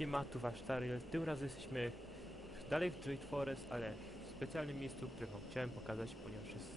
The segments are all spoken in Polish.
Siema, tu wasz Tariel. Tym razem jesteśmy dalej w Jade Forest, ale w specjalnym miejscu, które wam chciałem pokazać, ponieważ jest,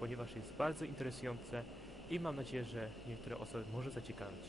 ponieważ jest bardzo interesujące i mam nadzieję, że niektóre osoby może zaciekawić.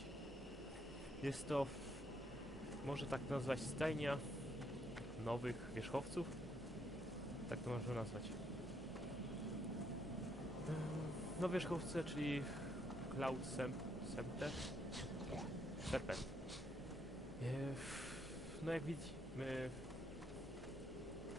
Jest to, może tak nazwać, stajnia nowych wierzchowców. Tak to można nazwać. No wierzchowce, czyli Cloud Sem Semter? Serpent. No jak widzimy,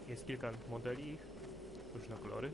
jest kilka modeli ich, różne kolory.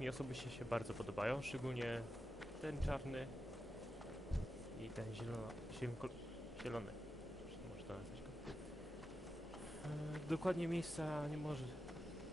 Mi osobiście się bardzo podobają, szczególnie ten czarny i ten zielony. Czy Może to nazwać go. E, Dokładnie miejsca nie może.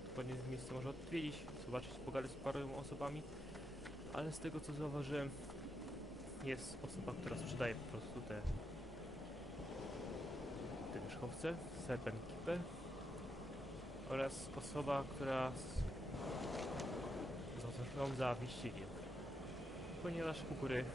Dokładnie miejsce może odwiedzić, zobaczyć, pogadać z paroma osobami, ale z tego co zauważyłem, jest osoba, która sprzedaje po prostu te, te wierzchowce, Serpent Keeper oraz osoba, która zarządza wyścigiem. Ponieważ u góry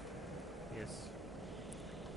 jest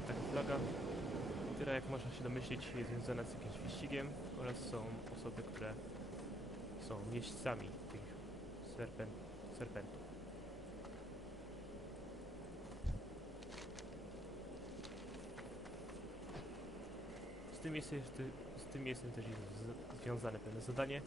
taka flaga, która jak można się domyślić jest związana z jakimś wyścigiem oraz są osoby, które są jeźdźcami tych serpen, serpentów. Z tym, jest, z tym miejscem też jest związane pewne zadanie,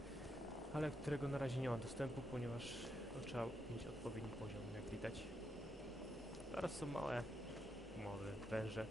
ale którego na razie nie mam dostępu, ponieważ trzeba mieć odpowiedni poziom, jak widać. Teraz są małe, może węże,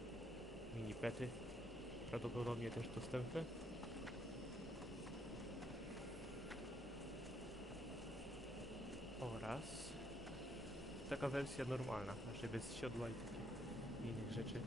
mini pety, prawdopodobnie też dostępne. Oraz taka wersja normalna, znaczy bez siodła i takich innych rzeczy.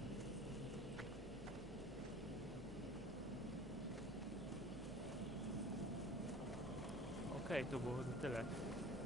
Okej, to było na tyle.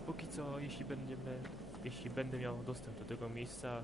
Póki co, jeśli będziemy, jeśli będę miał dostęp do tego miejsca,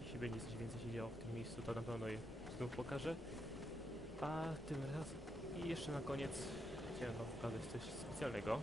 jeśli będzie coś więcej się działo w tym miejscu, to na pewno je znów pokażę. A tym razem i jeszcze na koniec chciałem wam pokazać coś specjalnego.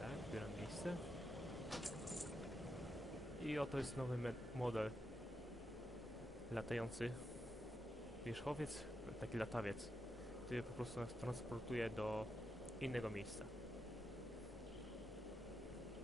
Tak, zbieram miejsce. I oto jest nowy model latający wierzchowiec, taki latawiec, który po prostu nas transportuje do innego miejsca.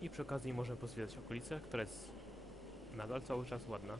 I przy okazji możemy pozwiedzać okolicę, która jest nadal cały czas ładna.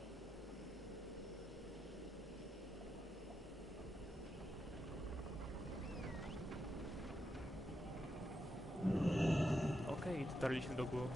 Okay, dotarliśmy do góry,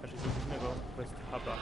znaczy do głównego quest huba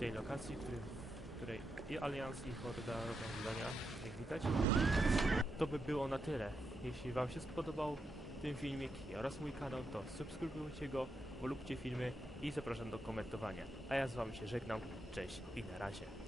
tej lokacji, który, której i Allianz i Horda robią zadania, jak widać. To by było na tyle. Jeśli wam się spodobał ten filmik oraz mój kanał, to subskrybujcie go, polubcie filmy i zapraszam do komentowania. A ja z wami się żegnam, cześć i na razie.